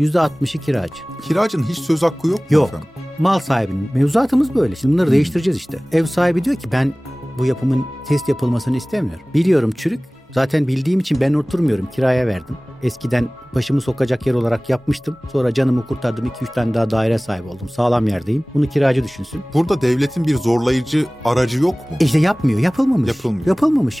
%60'ı kiracı. Kiracının hiç söz hakkı yok mu Yok. efendim? Mal sahibinin. Mevzuatımız böyle. Şimdi bunları değiştireceğiz işte. Ev sahibi diyor ki ben bu yapımın test yapılmasını istemiyorum. Biliyorum çürük. Zaten bildiğim için ben oturmuyorum. Kiraya verdim. Eskiden başımı sokacak yer olarak yapmıştım. Sonra canımı kurtardım. 2-3 tane daha daire sahibi oldum. Sağlam yerdeyim. Bunu kiracı düşünsün. Burada devletin bir zorlayıcı aracı yok mu? E İşte yapmıyor. Yapılmamış. Yapılmıyor. Yapılmamış.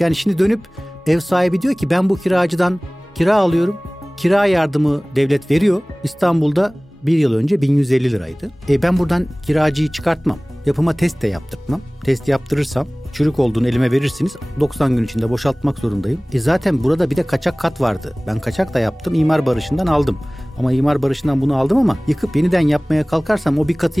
Yani şimdi dönüp ev sahibi diyor ki ben bu kiracıdan kira alıyorum. Kira yardımı devlet veriyor. İstanbul'da bir yıl önce 1150 liraydı. E ben buradan kiracıyı çıkartmam. Yapıma test de yaptırtmam. Test yaptırırsam çürük olduğunu elime verirsiniz. 90 gün içinde boşaltmak zorundayım. E zaten burada bir de kaçak kat vardı. Ben kaçak da yaptım. İmar barışından aldım. Ama imar barışından bunu aldım ama yıkıp yeniden yapmaya kalkarsam o bir katı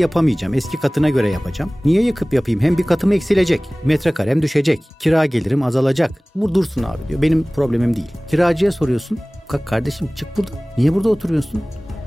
yapamayacağım. Eski katına göre yapacağım. Niye yıkıp yapayım? Hem bir katım eksilecek. Metrekarem düşecek. Kira gelirim azalacak. Bu dursun abi diyor. Benim problemim değil. Kiracıya soruyorsun. Kalk kardeşim çık burada. Niye burada oturuyorsun?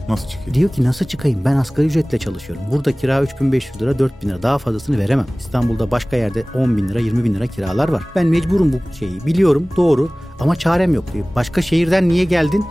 Nasıl çıkayım? Diyor ki nasıl çıkayım? Ben asgari ücretle çalışıyorum. Burada kira 3500 lira, 4000 lira. Daha fazlasını veremem. İstanbul'da başka yerde 10 bin lira, 20 bin lira kiralar var. Ben mecburum bu şeyi. Biliyorum doğru ama çarem yok diyor. Başka şehirden niye geldin?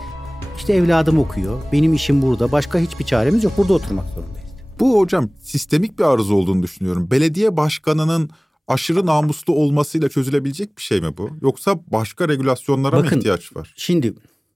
İşte evladım okuyor. Benim işim burada. Başka hiçbir çaremiz yok. Burada oturmak zorundayız. Bu hocam sistemik bir arıza olduğunu düşünüyorum. Belediye başkanının aşırı namuslu olmasıyla çözülebilecek bir şey mi bu? Yoksa başka regülasyonlara mı Bakın, ihtiyaç var? Şimdi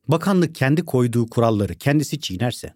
bakanlık kendi koyduğu kuralları kendisi çiğnerse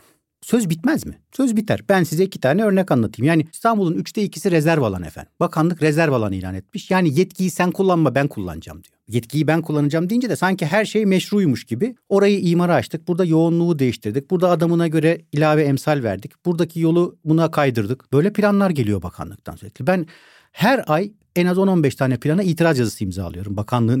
söz bitmez mi? Söz biter. Ben size iki tane örnek anlatayım. Yani İstanbul'un üçte ikisi rezerv alan efendim. Bakanlık rezerv alan ilan etmiş. Yani yetkiyi sen kullanma ben kullanacağım diyor. Yetkiyi ben kullanacağım deyince de sanki her şey meşruymuş gibi. Orayı imara açtık. Burada yoğunluğu değiştirdik. Burada adamına göre ilave emsal verdik. Buradaki yolu buna kaydırdık. Böyle planlar geliyor bakanlıktan sürekli. Ben her ay en az 10-15 tane plana itiraz yazısı imzalıyorum. Bakanlığın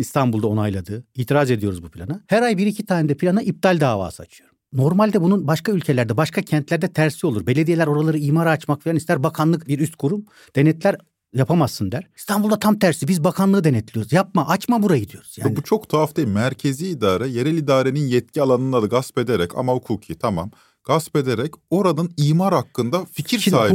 İstanbul'da onayladığı. İtiraz ediyoruz bu plana. Her ay bir iki tane de plana iptal davası açıyorum. Normalde bunun başka ülkelerde, başka kentlerde tersi olur. Belediyeler oraları imara açmak falan ister. Bakanlık bir üst kurum denetler yapamazsın der. İstanbul'da tam tersi biz bakanlığı denetliyoruz. Yapma açma burayı diyoruz. Yani Bu çok tuhaf değil mi? Merkezi idare yerel idarenin yetki alanını da gasp ederek ama hukuki tamam gasp ederek oranın imar hakkında fikir Şimdi sahibi.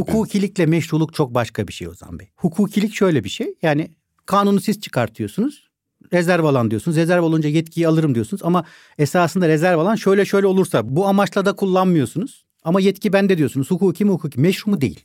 hukukilikle meşruluk çok başka bir şey Ozan Bey. Hukukilik şöyle bir şey. Yani kanunu siz çıkartıyorsunuz. Rezerv alan diyorsunuz. Rezerv olunca yetkiyi alırım diyorsunuz. Ama esasında rezerv alan şöyle şöyle olursa bu amaçla da kullanmıyorsunuz. Ama yetki bende diyorsunuz. Hukuki mi hukuki? Meşru mu değil.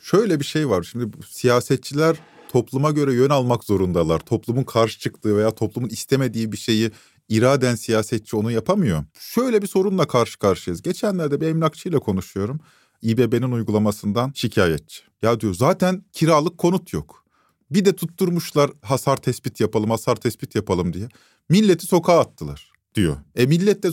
Şöyle bir şey var. Şimdi siyasetçiler topluma göre yön almak zorundalar. Toplumun karşı çıktığı veya toplumun istemediği bir şeyi iraden siyasetçi onu yapamıyor. Şöyle bir sorunla karşı karşıyayız. Geçenlerde bir emlakçıyla konuşuyorum. İBB'nin uygulamasından şikayetçi. Ya diyor zaten kiralık konut yok. Bir de tutturmuşlar hasar tespit yapalım, hasar tespit yapalım diye. Milleti sokağa attılar diyor. E millet de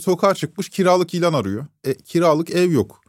sokağa çıkmış kiralık ilan arıyor. E kiralık ev yok.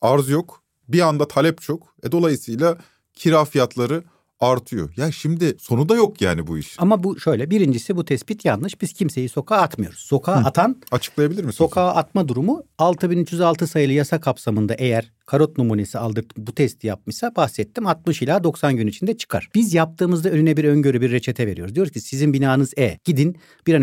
Arz yok. Bir anda talep çok. E dolayısıyla kira fiyatları artıyor. Ya şimdi sonu da yok yani bu iş. Ama bu şöyle birincisi bu tespit yanlış. Biz kimseyi sokağa atmıyoruz. Sokağa Hı. atan Açıklayabilir misin? sokağa atma durumu 6306 sayılı yasa kapsamında eğer karot numunesi aldırt bu testi yapmışsa bahsettim 60 ila 90 gün içinde çıkar. Biz yaptığımızda önüne bir öngörü bir reçete veriyoruz. Diyoruz ki sizin binanız E. Gidin bir an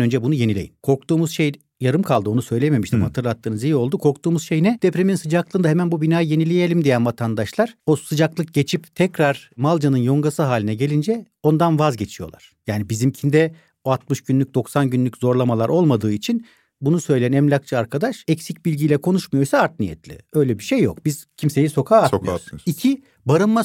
önce bunu yenileyin. Korktuğumuz şey yarım kaldı onu söyleyememiştim hatırlattığınız iyi oldu. Korktuğumuz şey ne? Depremin sıcaklığında hemen bu binayı yenileyelim diyen vatandaşlar o sıcaklık geçip tekrar Malca'nın yongası haline gelince ondan vazgeçiyorlar. Yani bizimkinde o 60 günlük 90 günlük zorlamalar olmadığı için bunu söyleyen emlakçı arkadaş eksik bilgiyle konuşmuyorsa art niyetli. Öyle bir şey yok. Biz kimseyi sokağa atmıyoruz. Sokağa atmıyoruz. İki, barınma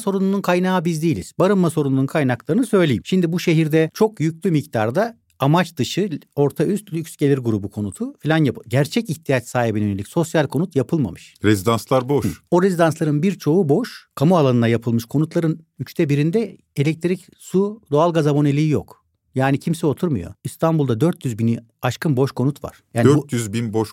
sorununun kaynağı biz değiliz. Barınma sorununun kaynaklarını söyleyeyim. Şimdi bu şehirde çok yüklü miktarda amaç dışı orta üst lüks gelir grubu konutu filan yap. Gerçek ihtiyaç sahibine yönelik sosyal konut yapılmamış. Rezidanslar boş. O rezidansların birçoğu boş. Kamu alanına yapılmış konutların üçte birinde elektrik, su, doğalgaz aboneliği yok. Yani kimse oturmuyor. İstanbul'da 400 bini aşkın boş konut var. Yani bu- 400 bin boş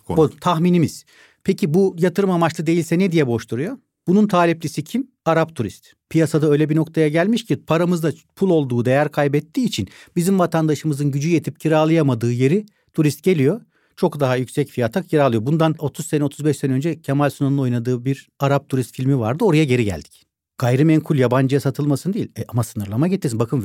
konut. bu tahminimiz. Peki bu yatırım amaçlı değilse ne diye boş duruyor? Bunun taleplisi kim? Arap turist. Piyasada öyle bir noktaya gelmiş ki paramızda pul olduğu değer kaybettiği için bizim vatandaşımızın gücü yetip kiralayamadığı yeri turist geliyor. Çok daha yüksek fiyata kiralıyor. Bundan 30 sene 35 sene önce Kemal Sunal'ın oynadığı bir Arap turist filmi vardı. Oraya geri geldik. Gayrimenkul yabancıya satılmasın değil. E, ama sınırlama getirsin. Bakın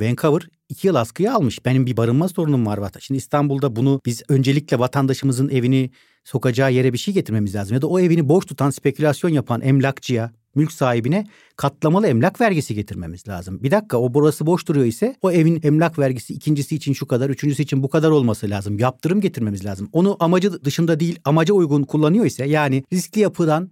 Vancouver iki yıl askıya almış. Benim bir barınma sorunum var. vatan- Şimdi İstanbul'da bunu biz öncelikle vatandaşımızın evini sokacağı yere bir şey getirmemiz lazım. Ya da o evini boş tutan spekülasyon yapan emlakçıya, mülk sahibine katlamalı emlak vergisi getirmemiz lazım. Bir dakika o burası boş duruyor ise o evin emlak vergisi ikincisi için şu kadar, üçüncüsü için bu kadar olması lazım. Yaptırım getirmemiz lazım. Onu amacı dışında değil amaca uygun kullanıyor ise yani riskli yapıdan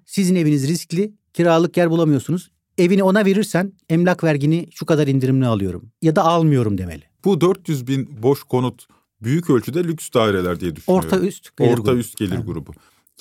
sizin eviniz riskli, kiralık yer bulamıyorsunuz. Evini ona verirsen emlak vergini şu kadar indirimli alıyorum ya da almıyorum demeli. Bu 400 bin boş konut büyük ölçüde lüks daireler diye düşünüyorum. Orta üst gelir Orta grubu. üst gelir Ha. grubu.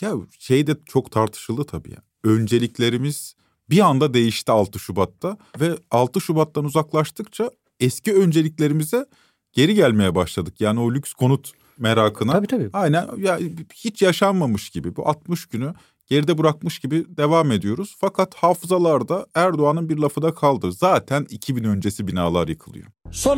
Ya şey de çok tartışıldı tabii ya. Önceliklerimiz bir anda değişti 6 Şubat'ta ve 6 Şubat'tan uzaklaştıkça eski önceliklerimize geri gelmeye başladık. Yani o lüks konut merakına. Tabii tabii. Aynen ya hiç yaşanmamış gibi bu 60 günü geride bırakmış gibi devam ediyoruz. Fakat hafızalarda Erdoğan'ın bir lafı da kaldı. Zaten 2000 öncesi binalar yıkılıyor. Son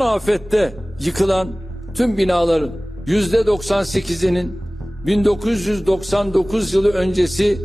afette yıkılan tüm binaların yüzde 98'inin 1999 yılı öncesi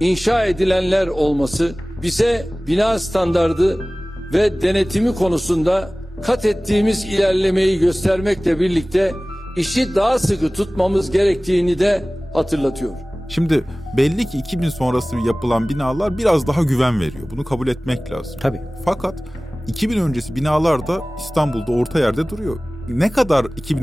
inşa edilenler olması bize bina standardı ve denetimi konusunda kat ettiğimiz ilerlemeyi göstermekle birlikte işi daha sıkı tutmamız gerektiğini de hatırlatıyor. Şimdi belli ki 2000 sonrası yapılan binalar biraz daha güven veriyor. Bunu kabul etmek lazım. Tabii. Fakat 2000 öncesi binalar da İstanbul'da orta yerde duruyor. Ne kadar 2000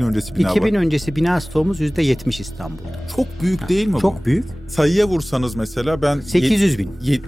öncesi bina 2000 var? öncesi bina stoğumuz %70 İstanbul'da. Çok büyük değil mi bu? Çok büyük. Sayıya vursanız mesela ben... 800 bin. Yet-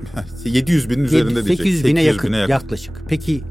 700 binin üzerinde diyecek. 800 bine yakın, bine yaklaşık. Peki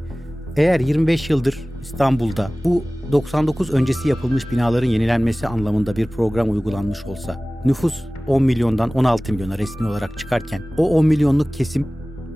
eğer 25 yıldır İstanbul'da bu 99 öncesi yapılmış binaların yenilenmesi anlamında bir program uygulanmış olsa nüfus 10 milyondan 16 milyona resmi olarak çıkarken o 10 milyonluk kesim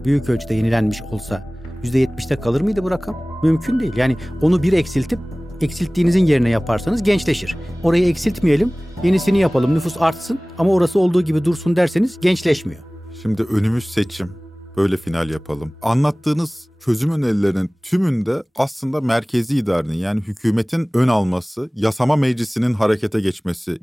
büyük ölçüde yenilenmiş olsa %70'te kalır mıydı bu rakam? Mümkün değil. Yani onu bir eksiltip eksilttiğinizin yerine yaparsanız gençleşir. Orayı eksiltmeyelim, yenisini yapalım, nüfus artsın ama orası olduğu gibi dursun derseniz gençleşmiyor. Şimdi önümüz seçim. Böyle final yapalım. Anlattığınız çözüm önerilerinin tümünde aslında merkezi idarenin yani hükümetin ön alması, yasama meclisinin harekete geçmesi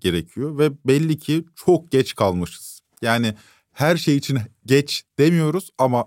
gerekiyor ve belli ki çok geç kalmışız. Yani her şey için geç demiyoruz ama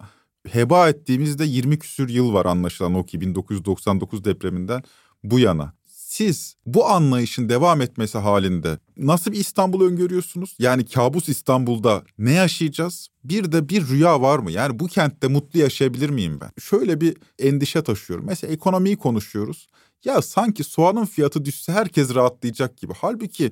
heba ettiğimizde 20 küsür yıl var anlaşılan o ki 1999 depreminden bu yana. siz bu anlayışın devam etmesi halinde nasıl bir İstanbul öngörüyorsunuz? Yani kabus İstanbul'da ne yaşayacağız? Bir de bir rüya var mı? Yani bu kentte mutlu yaşayabilir miyim ben? Şöyle bir endişe taşıyorum. Mesela ekonomiyi konuşuyoruz. Ya sanki soğanın fiyatı düşse herkes rahatlayacak gibi. Halbuki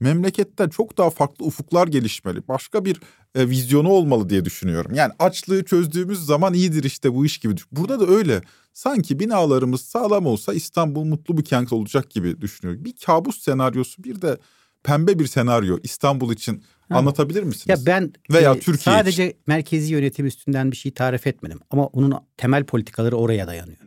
memleketten çok daha farklı ufuklar gelişmeli. Başka bir e, vizyonu olmalı diye düşünüyorum. Yani açlığı çözdüğümüz zaman iyidir işte bu iş gibi. Burada da öyle. Sanki binalarımız sağlam olsa İstanbul mutlu bir kent olacak gibi düşünüyorum. Bir kabus senaryosu bir de pembe bir senaryo İstanbul için anlatabilir misiniz? Ya ben veya e, Türkiye sadece için. merkezi yönetim üstünden bir şey tarif etmedim ama onun temel politikaları oraya dayanıyor.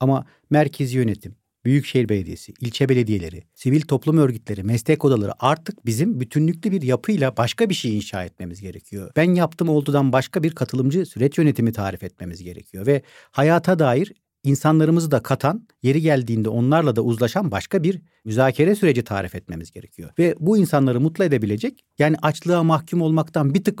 Ama merkezi yönetim, Büyükşehir Belediyesi, ilçe belediyeleri, sivil toplum örgütleri, meslek odaları artık bizim bütünlüklü bir yapıyla başka bir şey inşa etmemiz gerekiyor. Ben yaptım oldudan başka bir katılımcı süreç yönetimi tarif etmemiz gerekiyor ve hayata dair insanlarımızı da katan, yeri geldiğinde onlarla da uzlaşan başka bir müzakere süreci tarif etmemiz gerekiyor. Ve bu insanları mutlu edebilecek, yani açlığa mahkum olmaktan bir tık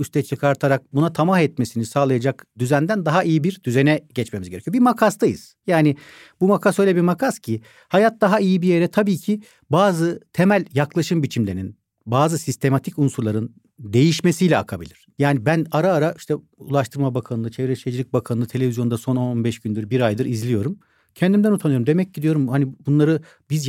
üste çıkartarak buna tamah etmesini sağlayacak düzenden daha iyi bir düzene geçmemiz gerekiyor. Bir makastayız. Yani bu makas öyle bir makas ki hayat daha iyi bir yere tabii ki bazı temel yaklaşım biçimlerinin, bazı sistematik unsurların değişmesiyle akabilir. Yani ben ara ara işte Ulaştırma Bakanlığı, Çevre Şehircilik Bakanlığı televizyonda son 15 gündür, bir aydır izliyorum. Kendimden utanıyorum. Demek ki diyorum hani bunları biz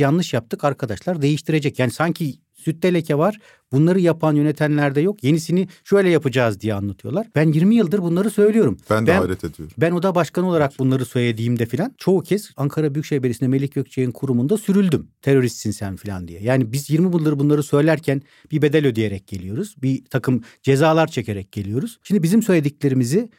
yanlış yaptık arkadaşlar değiştirecek. Yani sanki sütte leke var. Bunları yapan yönetenlerde yok. Yenisini şöyle yapacağız diye anlatıyorlar. Ben 20 yıldır bunları söylüyorum. Ben de hayret ediyorum. Ben oda başkanı olarak bunları söylediğimde filan çoğu kez Ankara Büyükşehir Belediyesi'nde Melik Gökçek'in kurumunda sürüldüm. Teröristsin sen filan diye. Yani biz 20 yıldır bunları söylerken bir bedel ödeyerek geliyoruz. Bir takım cezalar çekerek geliyoruz. Şimdi bizim söylediklerimizi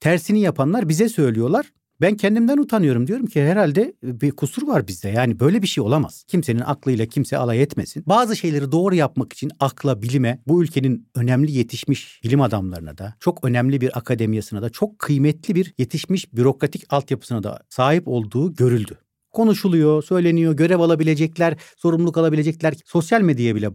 tersini yapanlar bize söylüyorlar. Ben kendimden utanıyorum diyorum ki herhalde bir kusur var bizde. Yani böyle bir şey olamaz. Kimsenin aklıyla kimse alay etmesin. Bazı şeyleri doğru yapmak için akla, bilime, bu ülkenin önemli yetişmiş bilim adamlarına da, çok önemli bir akademiyasına da, çok kıymetli bir yetişmiş bürokratik altyapısına da sahip olduğu görüldü konuşuluyor, söyleniyor, görev alabilecekler, sorumluluk alabilecekler. Sosyal medyaya bile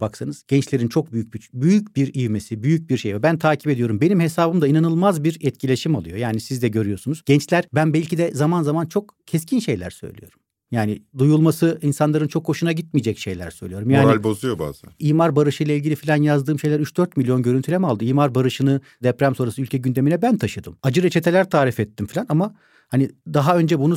baksanız gençlerin çok büyük bir, büyük bir ivmesi, büyük bir şey. Ben takip ediyorum. Benim hesabımda inanılmaz bir etkileşim oluyor. Yani siz de görüyorsunuz. Gençler ben belki de zaman zaman çok keskin şeyler söylüyorum. Yani duyulması insanların çok hoşuna gitmeyecek şeyler söylüyorum. Yani Moral bozuyor bazen. İmar barışı ile ilgili falan yazdığım şeyler 3-4 milyon görüntüleme aldı. İmar barışını deprem sonrası ülke gündemine ben taşıdım. Acı reçeteler tarif ettim falan ama hani daha önce bunu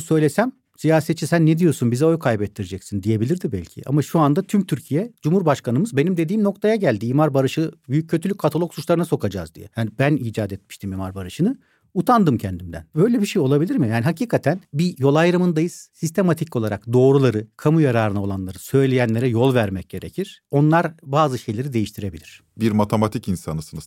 söylesem siyasetçi sen ne diyorsun bize oy kaybettireceksin diyebilirdi belki. Ama şu anda tüm Türkiye Cumhurbaşkanımız benim dediğim noktaya geldi. İmar barışı büyük kötülük katalog suçlarına sokacağız diye. Yani ben icat etmiştim imar barışını. Utandım kendimden. Böyle bir şey olabilir mi? Yani hakikaten bir yol ayrımındayız. Sistematik olarak doğruları, kamu yararına olanları söyleyenlere yol vermek gerekir. Onlar bazı şeyleri değiştirebilir. Bir matematik insanısınız,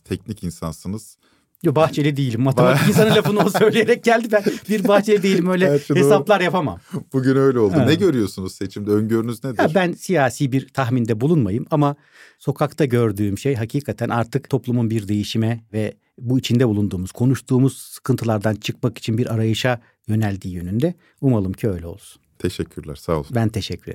teknik insansınız. Yo Bahçeli değilim. Matematik insanın lafını o söyleyerek geldi. Ben bir Bahçeli değilim öyle Evet, hesaplar yapamam. Bugün öyle oldu. Ha. Ne görüyorsunuz seçimde? Öngörünüz nedir? Ya ben siyasi bir tahminde bulunmayayım ama sokakta gördüğüm şey hakikaten artık toplumun bir değişime ve bu içinde bulunduğumuz, konuştuğumuz sıkıntılardan çıkmak için bir arayışa yöneldiği yönünde. Umalım ki öyle olsun. Teşekkürler, sağ olun. Ben teşekkür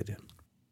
ediyorum.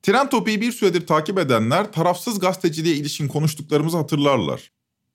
Tren Topi'yi bir süredir takip edenler tarafsız gazeteciliğe ilişkin konuştuklarımızı hatırlarlar.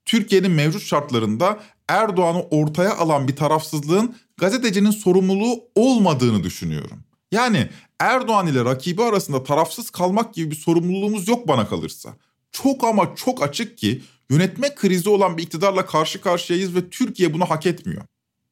Türkiye'nin mevcut şartlarında Erdoğan'ı ortaya alan bir tarafsızlığın gazetecinin sorumluluğu olmadığını düşünüyorum. Yani Erdoğan ile rakibi arasında tarafsız kalmak gibi bir sorumluluğumuz yok bana kalırsa. Çok ama çok açık ki yönetme krizi olan bir iktidarla karşı karşıyayız ve Türkiye bunu hak etmiyor.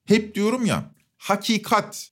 Hep diyorum ya, hakikat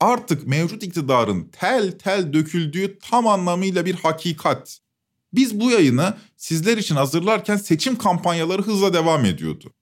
artık mevcut iktidarın tel tel döküldüğü tam anlamıyla bir hakikat. Biz bu yayını sizler için hazırlarken seçim kampanyaları hızla devam ediyordu.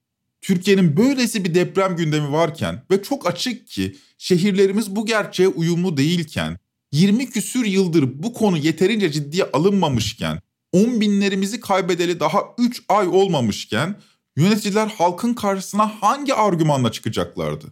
Türkiye'nin böylesi bir deprem gündemi varken ve çok açık ki şehirlerimiz bu gerçeğe uyumlu değilken, 20 küsür yıldır bu konu yeterince ciddiye alınmamışken, 10 binlerimizi kaybedeli daha 3 ay olmamışken yöneticiler halkın karşısına hangi argümanla çıkacaklardı?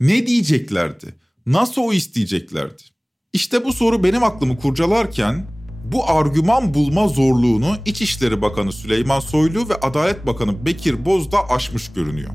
Ne diyeceklerdi? Nasıl o isteyeceklerdi? İşte bu soru benim aklımı kurcalarken bu argüman bulma zorluğunu İçişleri Bakanı Süleyman Soylu ve Adalet Bakanı Bekir Bozdağ aşmış görünüyor.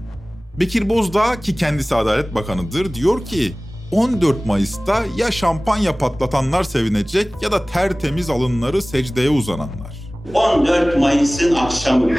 Bekir Bozdağ ki kendisi Adalet Bakanı'dır diyor ki 14 Mayıs'ta ya şampanya patlatanlar sevinecek ya da tertemiz alınları secdeye uzananlar. 14 Mayıs'ın akşamı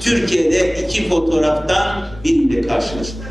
Türkiye'de iki fotoğraftan biriyle karşılaştık.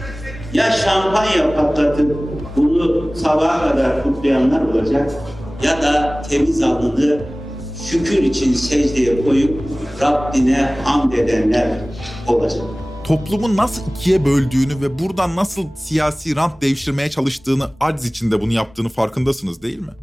Ya şampanya patlatıp bunu sabaha kadar kutlayanlar olacak ya da temiz alnını şükür için secdeye koyup Rabbine hamd edenler olacak. Toplumu nasıl ikiye böldüğünü ve buradan nasıl siyasi rant devşirmeye çalıştığını aciz içinde bunu yaptığını farkındasınız değil mi?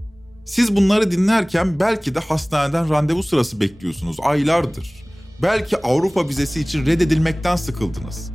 Siz bunları dinlerken belki de hastaneden randevu sırası bekliyorsunuz aylardır. Belki Avrupa vizesi için reddedilmekten sıkıldınız.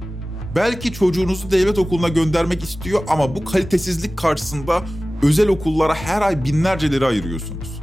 Belki çocuğunuzu devlet okuluna göndermek istiyor ama bu kalitesizlik karşısında özel okullara her ay binlerce lira ayırıyorsunuz.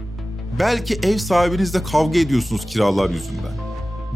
Belki ev sahibinizle kavga ediyorsunuz kiralar yüzünden.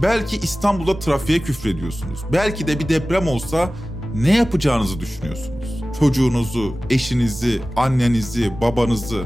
Belki İstanbul'da trafiğe küfrediyorsunuz. Belki de bir deprem olsa ne yapacağınızı düşünüyorsunuz. Çocuğunuzu, eşinizi, annenizi, babanızı.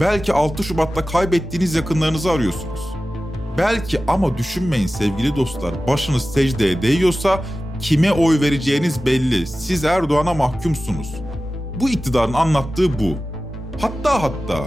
Belki 6 Şubat'ta kaybettiğiniz yakınlarınızı arıyorsunuz. Belki ama düşünmeyin sevgili dostlar. Başınız secdeye değiyorsa kime oy vereceğiniz belli. Siz Erdoğan'a mahkumsunuz. Bu iktidarın anlattığı bu. Hatta hatta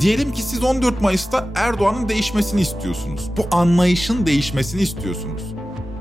diyelim ki siz 14 Mayıs'ta Erdoğan'ın değişmesini istiyorsunuz. Bu anlayışın değişmesini istiyorsunuz.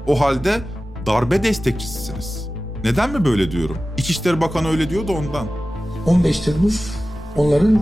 O halde darbe destekçisisiniz. Neden mi böyle diyorum? İçişleri Bakanı öyle diyor da ondan. 15 Temmuz onların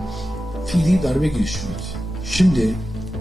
fiili darbe girişimiydi. Şimdi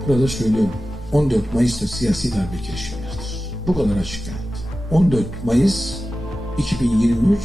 burada söylüyorum 14 Mayıs'ta siyasi darbe girişimidir. Bu kadar açık yani. 14 Mayıs 2023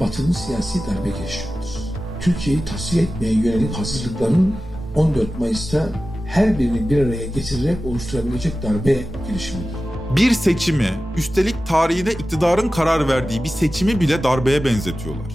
Batı'nın siyasi darbe girişimidir. Türkiye'yi tasfiye etmeye yönelik hazırlıkların 14 Mayıs'ta her birini bir araya getirerek oluşturabilecek darbe girişimidir. Bir seçimi, üstelik tarihine iktidarın karar verdiği bir seçimi bile darbeye benzetiyorlar.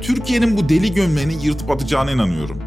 Türkiye'nin bu deli gömleğini yırtıp atacağına inanıyorum.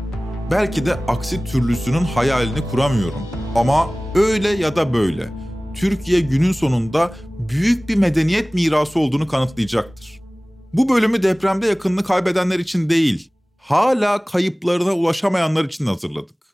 Belki de aksi türlüsünün hayalini kuramıyorum. Ama öyle ya da böyle. Türkiye günün sonunda büyük bir medeniyet mirası olduğunu kanıtlayacaktır. Bu bölümü depremde yakınını kaybedenler için değil, hala kayıplarına ulaşamayanlar için hazırladık.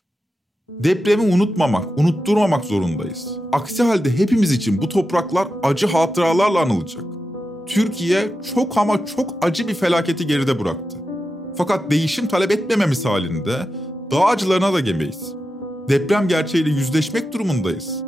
Depremi unutmamak, unutturmamak zorundayız. Aksi halde hepimiz için bu topraklar acı hatıralarla anılacak. Türkiye çok ama çok acı bir felaketi geride bıraktı. Fakat değişim talep etmememiz halinde daha acılarına da gemeyiz. Deprem gerçeğiyle yüzleşmek durumundayız.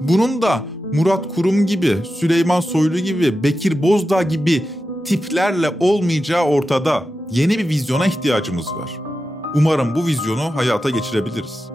Bunun da Murat Kurum gibi, Süleyman Soylu gibi, Bekir Bozdağ gibi tiplerle olmayacağı ortada. Yeni bir vizyona ihtiyacımız var. Umarım bu vizyonu hayata geçirebiliriz.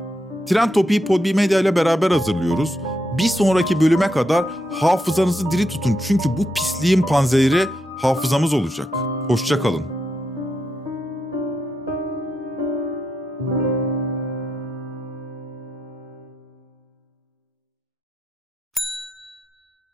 Tren Topi'yi Podbi Medya ile beraber hazırlıyoruz. Bir sonraki bölüme kadar hafızanızı diri tutun çünkü bu pisliğin panzehiri hafızamız olacak. Hoşçakalın.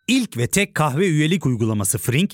İlk ve tek kahve üyelik uygulaması Frink,